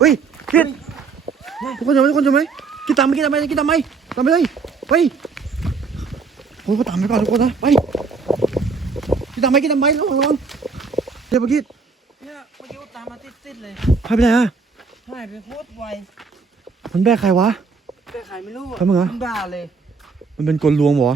เฮ้ยเพียทุกคนเห็นไหมทุกคนเห็นไหมกินตามไปกินตามไปกินตามไปตามไปเลยไปโอ้ยก็ตามไปก่อนทุกคนนะไปกินตามไปกินตามไประวังระวังเดี๋ยวไปกินเนี่ยเมื่อกี้ตามมาติดๆเลยพายไปไหนอะหายไปโคตรไวมันแบกใครวะแต่ใครไม่รู้ใครมึงเหรอมันบ้าเลย มันเป็นกลลวงเหรอ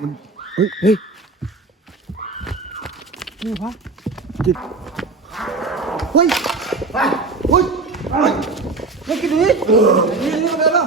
มันเฮ้ยเฮ้ยนี่ปะจิต เฮ้ยเฮ้ยเฮ้ยไม่กินดินี่นี่ไปแล้ว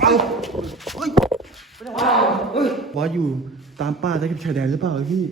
เอาเฮ้ยเฮ้ยว่าอยู่ตามป่าตะเข็บชายแดนหรือเปล่าพี่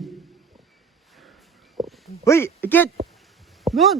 เฮ้ยไอ้เกดนู่น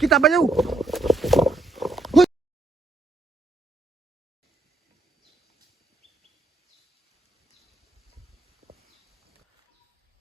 กินตามไปเร็ว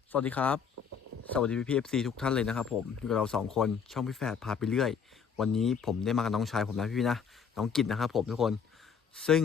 สวัสดีครับ สวัสดีพี่พีเอฟซีทุกท่านเลยนะครับผมอยู่กับเราสองคนช่องพี่แฝดพาไปเรื่อย วันนี้ผมได้มากับน้องชายผมนะพี่นะน้องกิจนะครับผมทุกคน ซึ่ง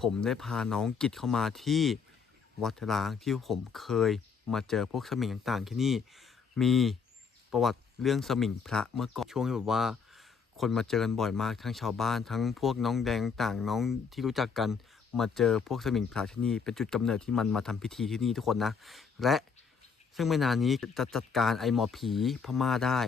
ผมได้พาน้องกิจเข้ามาที่วัดร้างที่ผมเคยมาเจอพวกสมิงต่างๆ ที่นี่มีประวัติเรื่องสมิงพระเมื่อก่อนช่วงที่แบบว่า คนมาเจอกันบ่อยมากทั้งชาวบ้าน ทั้งพวกน้องแดงต่างน้องที่รู้จักกันมาเจอพวกสมิงพระที่นี่เป็นจุดกำเนิดที่มันมาทำพิธีที่นี่ทุกคนนะ และ ซึ่งไม่นานนี้จะจัดการไอหมอผีพม่าได้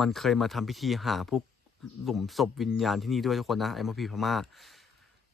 มันเคยมาทำพิธีหาพวกหลุมศพวิญญาณที่นี่ด้วยทุกคนนะไอหมอผีพม่า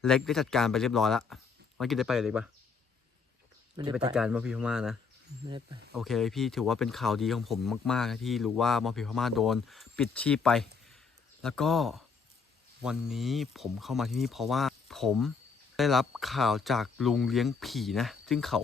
เล็กได้จัดการไปเรียบร้อยละมันกินได้ไปกับเล็กปะไม่จะได้ไปไปจัดการหมอผีพม่านะไม่ได้ไปโอเคพี่ถือว่าเป็นข่าวดีของผมมากๆนะที่รู้ว่าหมอผีพม่าโดนปิดชีพไป แล้วก็วันนี้ผมเข้ามาที่นี่เพราะว่าผมได้รับข่าวจากลุงเลี้ยงผีนะ ซึ่งเขา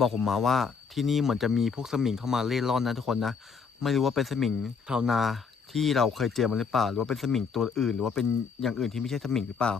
บอกผมมาว่าที่นี่เหมือนจะมีพวกสมิงเข้ามาเล่ร่อนนะทุกคนนะ ไม่รู้ว่าเป็นสมิงชาวนาที่เราเคยเจอมันหรือเปล่า หรือว่าเป็นสมิงตัวอื่น หรือว่าเป็นอย่างอื่นที่ไม่ใช่สมิงหรือเปล่า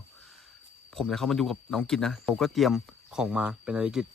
ผมเลยเข้ามาดูกับน้องกิจนะผมก็เตรียมของมาเป็นอะไรกิจ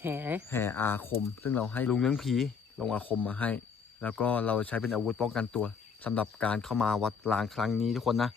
แหแห่อาคม ซึ่งเราให้ลุงเลี้ยงผีลงอาคมมาให้ แล้วก็เราใช้เป็นอาวุธป้องกันตัวสำหรับการเข้ามาวัดล้างครั้งนี้ทุกคนนะ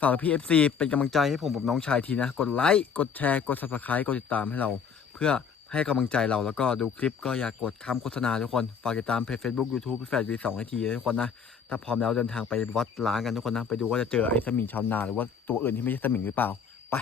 ฝากพี่เอฟซีเป็นกำลังใจให้ผมกับน้องชายทีนะ กดไลค์ กดแชร์ กด subscribe กดติดตามให้เรา เพื่อ ให้กำลังใจเราแล้วก็ดูคลิปก็อย่ากกดคำโฆษณาทุกคน ฝากติดตามเพจ Facebook YouTube พี่แฟดวีสองไอทีทุกคนนะ ถ้าพร้อมแล้วเดินทางไปวัดล้างกันทุกคนนะ ไปดูว่าจะเจอไอ้สมิงชาวนาหรือว่าตัวอื่นที่ไม่ใช่สมิงหรือเปล่า ไป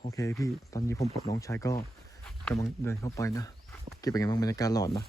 โอเคพี่ ตอนนี้ผมกับน้องชายก็กำลังเดินเข้าไปนะเก็บเป็นไงบ้างบรรยากาศหลอนปะ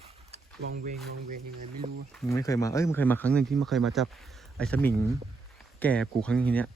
วางเวงวางเวงยังไงไม่รู้อะมึงไม่เคยมา เอ้ยมึงเคยมาครั้งหนึ่งที่มาเคยมาจับไอ้สมิงแก่กูครั้งนี้เนี้ย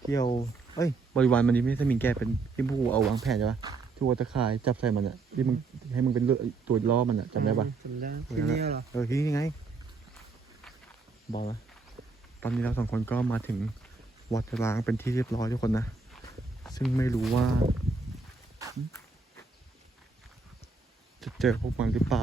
เที่ยว เอ้ยบริวารมันนี่ไม่ใช่สมิงแก่เป็นที่พวกกูเอาวางแผนใช่ปะ ที่วัวตะข่ายจับใส่มันอะที่มึงให้มึงเป็นเลือดตัวล่อมันอะจำได้ปะจำได้ที่นี่เหรอเออที่นี่ไงบอกนะตอนนี้เราสองคนก็มาถึงวัดร้างเป็นที่เรียบร้อยทุกคนนะ ซึ่งไม่รู้ว่า จะเจอพวกมันหรือเปล่า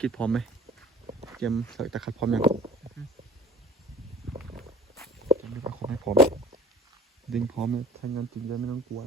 คิดพร้อมไหมเตรียมใส่ตะขัดพร้อมยังเตรียมลูกอาคมให้พร้อมดึงพร้อมเลยถ้างั้นจริงเลยไม่ต้องกลัว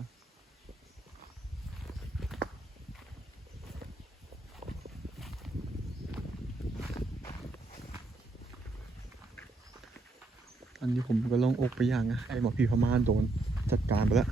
ผมก็ล่งอกไปอย่างนะไอหมอผีพม่าโดนจัดการไปแล้ว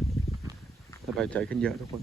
สบายใจขึ้นเยอะทุกคน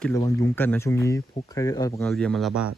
กินระวังยุงกันนะช่วงนี้พวกไข้เลือดออกของเราเรียมันระบาด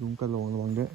ยุงกันระโหลงระวังด้วย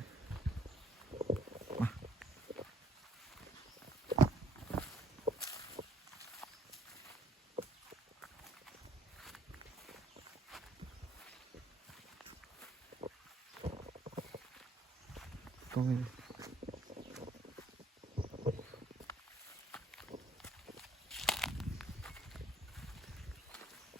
ต้องไง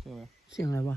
ใช่ไหมเสียงอะไรวะ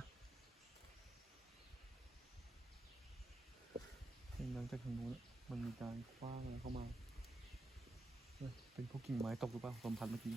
เสียงดังจากทางนู้นอะมันมีการคว้างอะไรเข้ามา เป็นพวกกิ่งไม้ตกหรือเปล่าลมพัดเมื่อกี้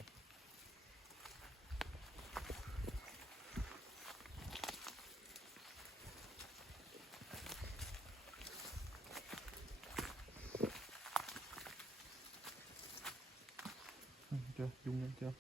เฮ้ยเจอยุงเนี่ยเจอ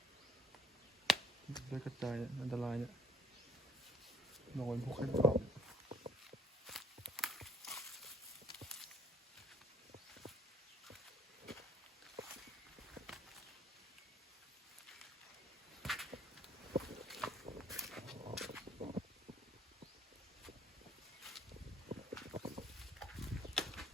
เลือกระจายอันตรายเนี่ยโดนพวกขั้นกรอบ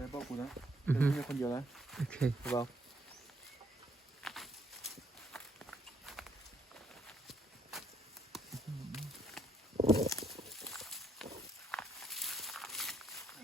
นไรบอกกูนะอือฮึเป็นแค่คนเดียวนะโอเคเบา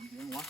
เสียงวะ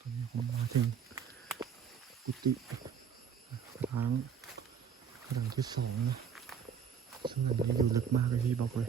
ตอนนี้ผมมาถึง กุฏิร้างหลังที่สองนะซึ่งหลังนี้อยู่ลึกมากเลยพี่บอกเลย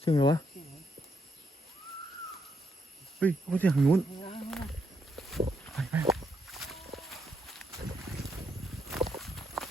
เสียงอะไรวะเฮ้ยเขาเสียงทางนู้นไปไป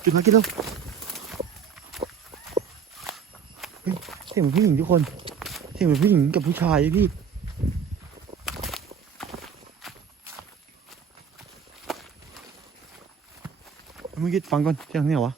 กินมากินแล้วเฮ้ยเสียงเหมือนผู้หญิงทุกคนเสียงเหมือนผู้หญิงกับผู้ชายพี่ มื่อกี้ฟังก่อนเสียงเนี่ยวะ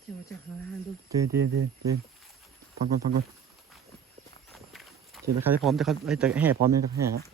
เสียงมาจากข้างล่างดูเดนเดนเดนเดนฟังก่อนฟังก่อนเจอใครพร้อมจะเขาไอ้ยแต่แห่พร้อมเนี่ยแห่ครับ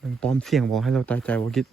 มันปลอมเสียงบอกให้เราตายใจวะกิด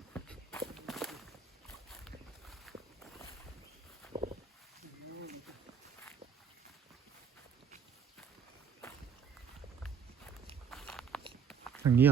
ทางนี้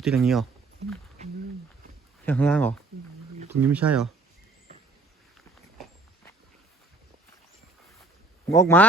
เหรอกุฏิทางนี้เหรออืมทางข้างล่างเหรออืมตรงนี้ไม่ใช่เหรอมึงออกมา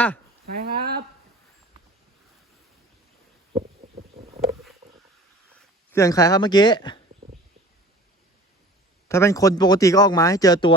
ใช่ครับ เสียงใครครับเมื่อกี้ ถ้าเป็นคนปกติก็ออกมาให้เจอตัว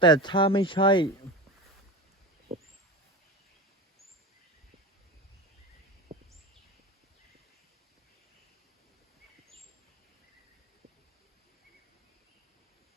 แต่ถ้าไม่ใช่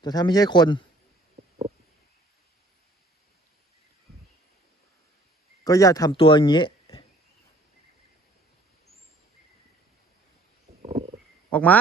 แต่ถ้าไม่ใช่คน ก็อย่าทำตัวอย่างนี้ ออกมา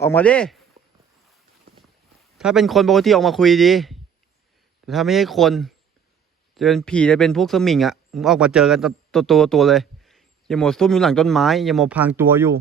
ออกมาดิ ถ้าเป็นคนปกติออกมาคุยดี แต่ถ้าไม่ใช่คนจะเป็นผีจะเป็นพวกสมิงอะ่ะมึงออกมาเจอกันตัวตัวตัวเลย อย่าหมดซุ่มอยู่หลังต้นไม้ อย่าหมดพรางตัวอยู่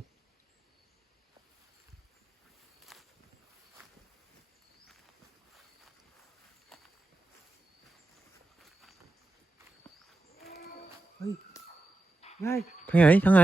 ไงทางไหนทางไหน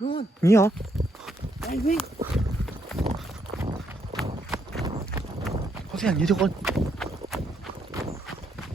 นู่นนี่เหรอไอ้วิ่งเขาเสียงอย่างนี้ทุกคน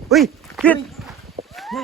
เฮ้ยเพียน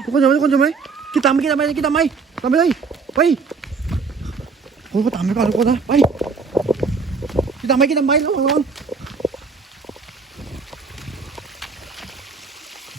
ทุกคนจำไหมทุกคนจำไหมกินตามไปกินตามไปกินตามไปตามไปเลยไปโอ้ยก็ตามไปก่อนทุกคนนะไปกินตามไปกินตามไประวังระวัง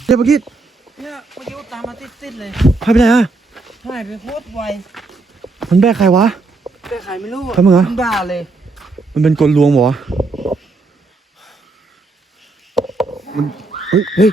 เดี๋ยวไปกินเนี่ยเมื่อกี้กูตามมาติดๆเลยหายไปไหนอะ หายไปโคตรไวมันแบกใครวะ แต่ใครไม่รู้ใครมึงอะ มันบ้าเลยมันเป็นกลลวงเหรอมันเฮ้ยเฮ้ย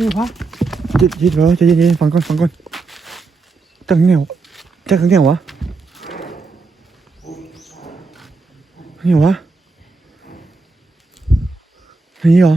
นี่พะจิตจิตเหรอใจเย็นๆฟังก่อนฟังก่อนจากไหนวะจากไหนวะนี่วะนี่เหรอ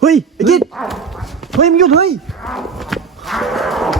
เฮ้ยไอ้กิด เฮ้ยมึงหยุดเฮ้ย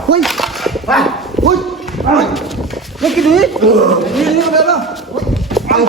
เฮ้ยเฮ้ยเฮ้ยเฮ้ยเฮ้ยกินดินี่นี่ก็ได้แล้วเฮ้ย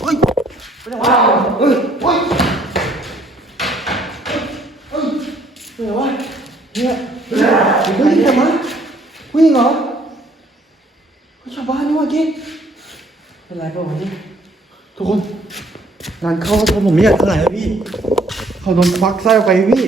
เฮ้ยไปไหนวะเฮ้ยเฮ้ยเฮ้ยไปไหนวะเนี่ยเฮ้ยทำไมวิ่งเหรอเฮ้ยชาวบ้านนี่วะกิ๊กเป็นไรเปล่าวะเนี่ยทุกคนงานเข้าแล้วผมไม่อยากเท่าไหร่แล้วพี่ เขาโดนควักไส้ออกไปพี่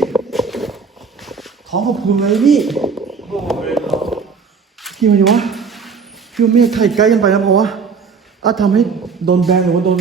ท้องขอบคุณเลยพี่โอ้โหเลยเขาพี่มาดิวะพี่ว่าไม่อยากถ่ายใกล้กันไปนะเพราะว่าอาจทำให้โดนแบนหรือว่าโดน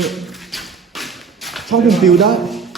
ช่องถึงปิวได้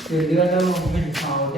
เดือดแล้วไม่เห็นเขาใจ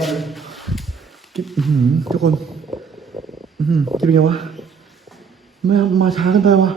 กิ๊บอื้อหือทุกคนอือหือกิ๊บเป็นไงวะไม่มาช้ากันไปวะ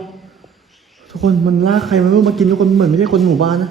ทุกคนมันลากใครมาไม่รู้มากินทุกคนเหมือนไม่ใช่คนหมู่บ้านนะ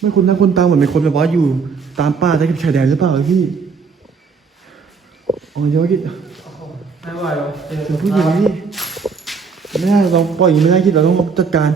ไม่คนหน้าคนตาเหมือนเป็นคนแบบว่าอยู่ ตามป่าใต้กับชายแดนหรือเปล่าพี่ อ๋อเดี๋ยวกิ๊บไม่ไหวหรอกเจอเดี๋ยวผู้หญิงพี่ไม่ได้เราปล่อยอย่างนี้ไม่ได้กิ๊บเราต้องจัดการ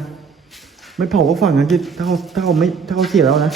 ไม่เผาก็ฝั่งนะกิ๊บถ้าเขาถ้าเขาไม่ถ้าเขาเสียแล้วนะ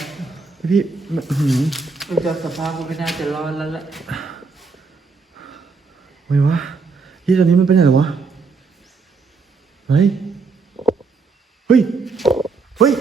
พี่อื้อหือมันจะสภาพก็ไม่น่าจะรอดแล้วแหละไม่วะที่ตอนนี้มันไปไหนหรอวะเฮ้ยเฮ้ยเฮ้ย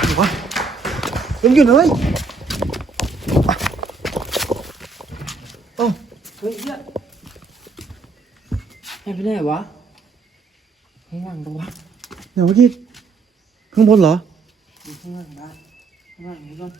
ไหนวะยังอยู่เลยอะเอ้า เฮ้ยเนี่ยให้ไปไหนวะข้างหลังปะวะไหนวะกี้ข้างบนเหรออยู่ข้างหลังบ้านข้างหลังนี้ก่อน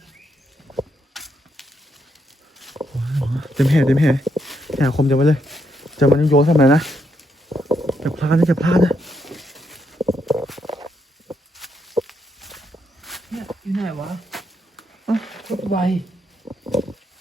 เต็มแห่เต็มแห่แห่คมจะไว้เลย จะมันโยนทำไมนะจะพลาดนะจะพลาดนะเนี่ยอยู่ไหนวะเอ้าโคตรไว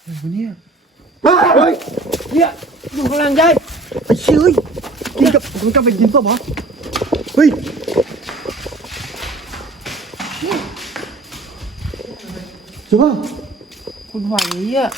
ไหนวะเนี่ย เฮ้ย เนี่ยอยู่ข้างหลังยายไอ้เชี่ยเฮ้ยกินกับมันกลับไปกินศพเหรอเฮ้ยจริงป่ะคุณไหวอะ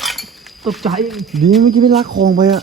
ตกใจดีเมื่อกี้ไม่ลากคลองไปอะ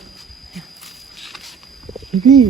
ไอ้พี่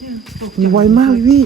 เนี่ยตกใจมันไวมากพี่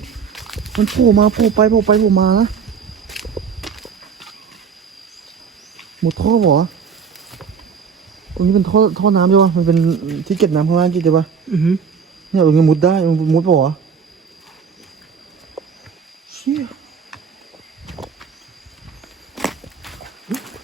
มันโผล่มาโผล่ไปโผล่ไปโผล่มานะหมดท่อเหรอต รงนี้เป็นท่อท่อน้ำใช่ปะมันเป็นที่เก็บน้ำข้างล่างกี่ใช่ปะอือหือเนี่ยตรงนี้มุดได้มันมุดเปล่าวะเชี่ย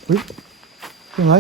เฮ้ยยังไง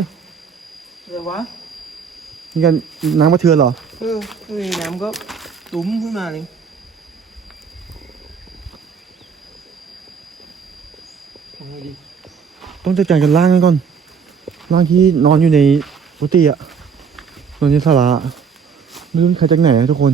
เดี๋ยววะมีการน้ำมาเทือนเหรอเออนี่น้ำก็ตุ้มขึ้นมาเลยทำไงดีต้องจัดการกันล่างกันก่อนล่างที่นอนอยู่ใน กุฏิอะนอนในศาลาอะไม่รู้ใครจากไหนอะทุกคน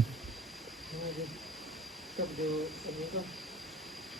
ก็ดูอันนี้ก็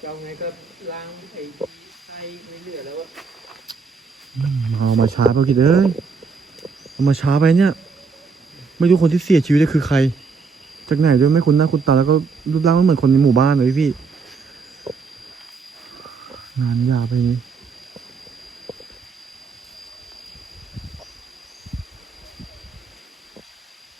จะเอาไงก็ล้างไอ้ไส้ไม่เหลือแล้วอะเอามาช้าไปกิดเอ้ยเอามาช้าไปเนี่ย ไม่รู้คนที่เสียชีวิตคือใคร จากไหนด้วยไม่คุ้นหน้าคุ้นตาแล้วก็รูปร่างไม่เหมือนคนในหมู่บ้านเลยพี่ งานยาไปนี้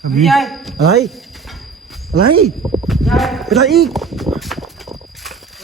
แบบนี้ยายอะไรอะไรยายอะไรอีก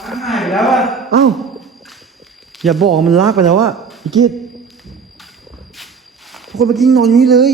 ล้างหายไปแล้วอะเอ้าอย่าบอกว่ามันลากไปแล้วอะอีกิดทุกคนเมื่อกี้นอนอยู่นี่เลย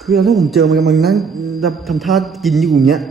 คือตอนที่ผมเจอมันกำลังนั่งแบบทำท่ากินอยู่อย่างเงี้ย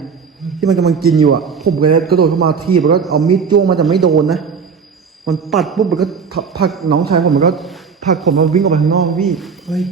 ที่มันกำลังกินอยู่อะผมก็เลยกระโดดเข้ามาทีบแล้วก็เอามีดจ้วงมันแต่ไม่โดนนะ มันปัดปุ๊บมันก็ผลักน้องชายผมมันก็ผลักผมมาวิ่งออกไปข้างนอกพี่ เฮ้ย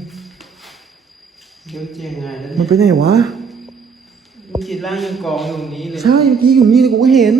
เดี๋ยวเจ๊งไงแล้วมันเนี่ยไปไหนวะมึงคิดร่างยังกองอยู่ตรงนี้เลยใช่เมื่อกี้อยู่นี่เลยกูก็เห็น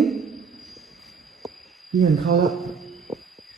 พี่เห็นเขาแล้ว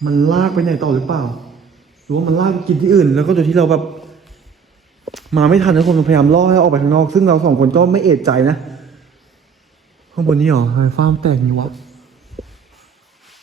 มันลากไปไหนต่อหรือเปล่า หรือว่ามันลากไปกินที่อื่น แล้วก็โดยที่เราแบบ มาไม่ทันนะคนมันพยายามล่อให้ออกไปข้างนอก ซึ่งเราสองคนก็ไม่เอะใจนะข้างบนนี้เหรอทำไมฟ้ามันแตกอย่างนี้วะ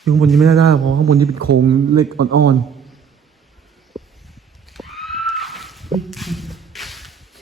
อยู่ข้างบนนี้ไม่ได้ได้เพราะข้างบนนี้เป็นโครงเหล็กอ่อน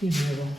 ที่ไหนวะ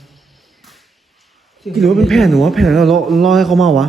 หรือว่าเป็นแผ่นหนูว่าแผ่นเราล่อให้เขามาวะ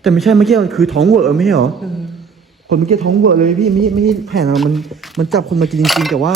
แต่ไม่ใช่เมื่อกี้มันคือท้องเวอร์ไม่ใช่เหรอคนเมื่อกี้ท้องเวอะเลยพี่ไม่ไม่ใช่แผ่นอะมัน มันจับคนมากินจริงๆแต่ว่า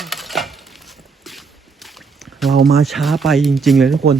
เรามาช้าไปจริง ๆ เลยทุกคน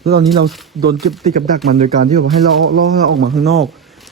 แล้วตอนนี้เราโดนเก็บติดกับดักมันโดยการที่แบบให้เราล่อเราออกมาข้างนอก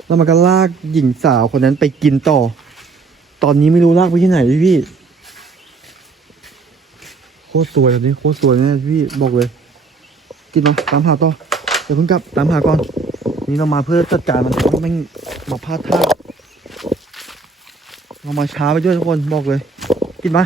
แล้วมันก็ลากหญิงสาวคนนั้นไปกินต่อ ตอนนี้ไม่รู้ลากไปที่ไหนพี่พี่ คตรสวยแบบนี้โคตรสวยแน่พี่บอกเลย กินมาตามหาต่อเดี๋ยวเพิ่งกลับตามหาก่อน นี่เรามาเพื่อจัดการมันเพราะม่งมาพลาดท่าเรามาช้าไปด้วยทุกคนบอกเลย กินมา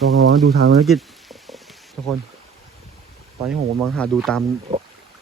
ลองระวังดูทางนะกิจทุกคน ตอนนี้ผมกำลังหาดูตาม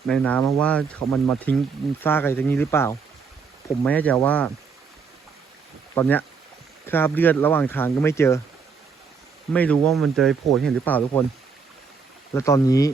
ในน้ำว่าเขามันมาทิ้งซากอะไรตรงนี้หรือเปล่า ผมไม่แน่ใจว่า ตอนเนี้ยคราบเลือดระหว่างทางก็ไม่เจอ ไม่รู้ว่ามันจะโผล่เห็นหรือเปล่าทุกคน แล้วตอนนี้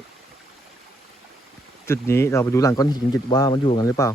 จุดนี้เราไปดูหลังก้อนหินกิจว่ามันอยู่กันหรือเปล่า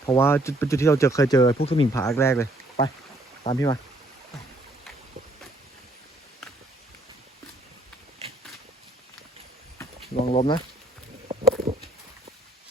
เพราะว่าจุดเป็นจุดที่เราเจอเคยเจอพวกสมิงผาแรกเลย ไป ตามพี่มาลองล้มนะ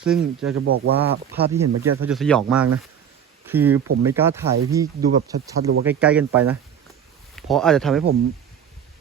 ซึ่งจะจะบอกว่าภาพที่เห็นเมื่อกี้เขาจะสยองมากนะ คือผมไม่กล้าถ่ายให้พี่ดูแบบชัดๆ หรือว่าใกล้ๆกันไปนะ เพราะอาจจะทำให้ผม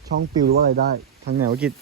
ช่องปิวหรือว่าอะไรได้ ทางไหนวะกิจ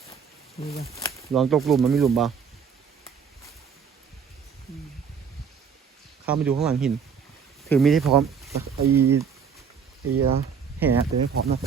ลองตกหลุมมันมีหลุมเปล่าข้ามาดูข้างหลังหิน ถือมีดให้พร้อมไอ้ไอ้อะแห่ถือให้พร้อมนะ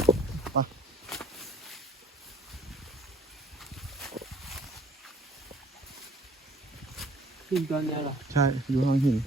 ขึ้นตอนนี้เหรอ ใช่ดูข้างหลังหิน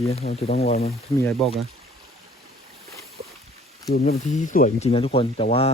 ดีๆเราจะต้องรอยมันถ้ามีอะไรบอกนะคือมันเป็นที่ที่สวยจริงๆนะทุกคน แต่ว่า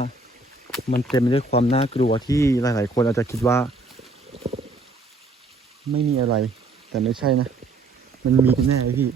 มันเต็มไปด้วยความน่ากลัวที่หลาย ๆ คนอาจจะคิดว่า ไม่มีอะไร แต่ไม่ใช่นะ มันมีแน่พี่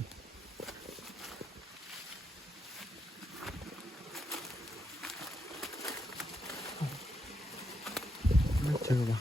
ไม่เจ อวะ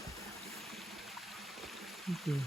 ไม่เจอ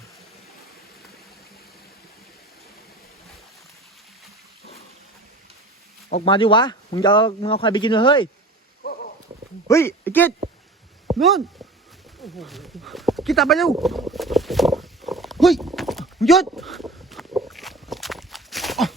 ออกมาดิวะ มึงจะเอามึงเอาใครไปกินวะเฮ้ย เฮ้ยไอ้กิดนู่นโอ้โหกิดตามไปเร็วเฮ้ยมึงหยุดอ้าว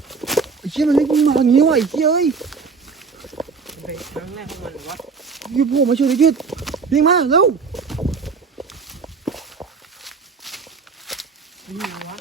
ไอ้เชี่ยมันไม่ยิงมาอย่างนี้วะไอ้เชี่ยเอ้ยมันเป็นครั้งแรกของมันเหรอวะหยุดพวกมาช่วยไอ้กิดยิงมาเร็ว นี่วะ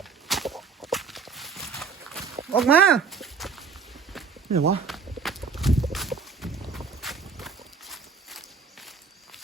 ออกมาไหนวะ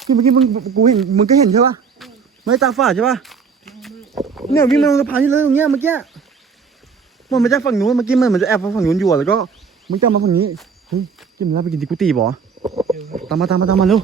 ที่เมื่อกี้มึงกูเห็นมึงก็เห็นใช่ปะไม่ตาฝาดใช่ปะเนี่ยวิ่งมาลงสะพานที่เลยตรงเนี้ยเมื่อกี้มันมาจากฝั่งนู้นเมื่อกี้มันเหมือนจะแอบฝั่งนู้นอยู่อะแล้วก็มึงจะมาฝั่งนี้เฮ้ยกินมันแล้วไปกินที่กุฏิบ่เจอตามมาตามมาตามมาเร็ว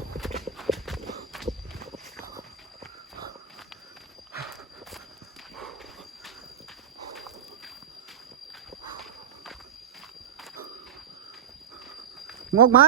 ออกมา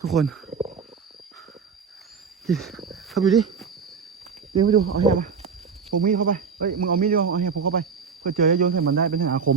ทุกคนเข้าไปดูดิเดี๋ยวไปดูเอาแหบมาพกมีดเข้าไปเฮ้ยมึงเอามีดดีกว่าเอาแหบพกเข้าไปเพื่อเจอแล้วโยนใส่มันได้เป็นทางอาคม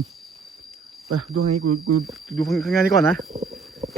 ไปดูข้างในกูกูดูข้างในนี้ก่อนนะ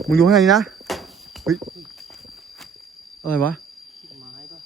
มึงดูข้างในนี้นะเฮ้ยอะไรวะไม้ป่ะ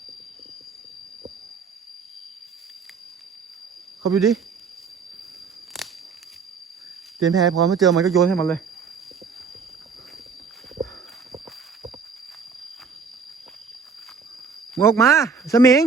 เข้าไปดูดิเตรียมแพ้พร้อมมาเจอมันก็โยนให้มันเลย งอกมา สมิง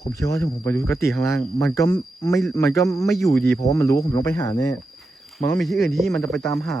ผมเชื่อว่าถ้าผมไปดูกติข้างล่าง มันก็ไม่ มันก็ไม่อยู่ดี เพราะว่ามันรู้ว่าผมต้องไปหาแน่ มันต้องมีที่อื่นที่มันจะไปตามหา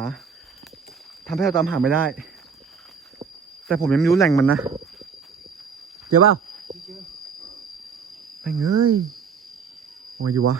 ทำให้เราตามหาไม่ได้ แต่ผมยังไม่รู้แหล่งมันนะเจอเปล่าไม่เจอแม่งเอ้ยอยดีวะ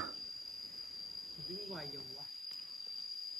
วิ่วยังวะ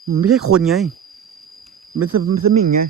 มันไม่ใช่คนไง เป็นเป็นสมิงไง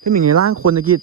พี่มิงในร่างคนนะกิจ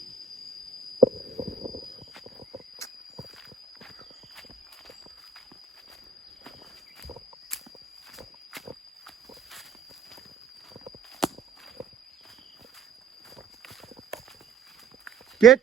กิจ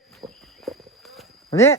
อันนี้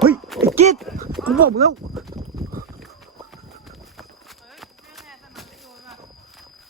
เฮ้ยไอ้กิดกูบอกมึงแล้ว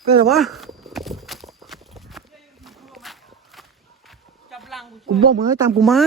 เป็น ไรวะจับหลังบอกมึงให้ตามกูมา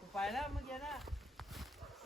กูไปแล้วเมื่อกี้นะ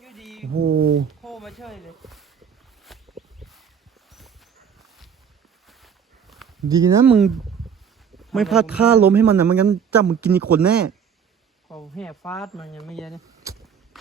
อยู่ดีโอ้โหโผล่มาเฉยเลยดีนะมึงไม่พลาดท่าล้มให้มันนะไมันงั้นจับมึงกินอีกคนแน่ เขาแห่ฟาดมันยังไม่เยอะนะ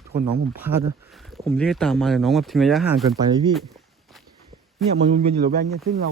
ทุกคนน้องผมพลาดนะ ผมเรียกตามมาแต่น้องแบบทิ้งระยะห่างเกินไปเลยพี่ เนี่ยมันวนเวียนอยู่ระแวกเนี่ยซึ่งเรา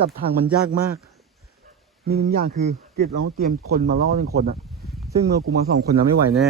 จับทางมันยากมากมีหนึ่งอย่างคือเกดเราเตรียมคนมาล่อหนึ่งคนอะซึ่งเมื่อกูมาสองคนแล้วไม่ไหวแน่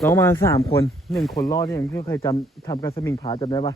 เรามาสามคนหนึ่งคนล่อที่อย่างที่เคยจำทำการสมิงผาจำได้ปะ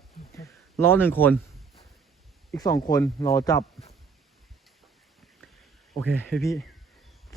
ล่อหนึ่งคน อีกสองคนรอจับ โอเคพี่พี่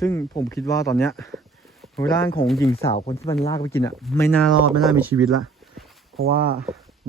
ซึ่งผมคิดว่าตอนเนี้ยร่างของหญิงสาวคนที่มันลากไปกินอะไม่น่ารอดไม่น่ามีชีวิตละเพราะว่า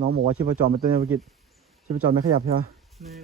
น้องบอกว่าชีพจรไม่เต้นในภกิจชีพจรไม่ขยับใช่ไหม นี่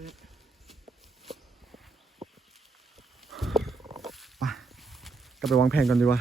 กลับไปวางแผนก่อนดีกว่า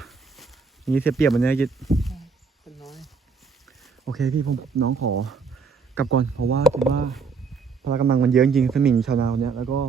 อย่างนี้เสียเปรียบมันเนี่ยกิจเป็นน้อย โอเคพี่ผมน้องขอกลับก่อนเพราะว่าคิดว่าพละกำลังมันเยอะจริงสมิงชาวนาคนเนี้ยแล้วก็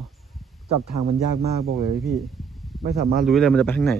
จับทางมันยากมากบอกเลยพี่ ไม่สามารถรู้เลยมันจะไปทางไหน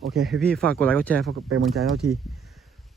โอเคพี่ฝากกดไลค์กดแชร์ฝากเป็นกำลังใจให้เราที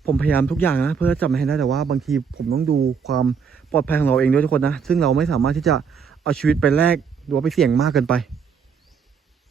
ผมพยายามทุกอย่างนะเพื่อจับมันให้ได้แต่ว่าบางทีผมต้องดูความปลอดภัยของเราเองด้วยทุกคนนะ ซึ่งเราไม่สามารถที่จะเอาชีวิตไปแลกหรือว่าไปเสี่ยงมากเกินไป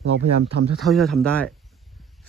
เราพยายามทำเท่าที่จะทำได้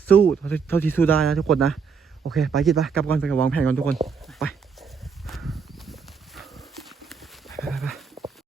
สู้เท่าที่สู้ได้นะทุกคนนะ โอเค ไปกิดไปกลับก่อนไปกับวางแผนก่อนทุกคน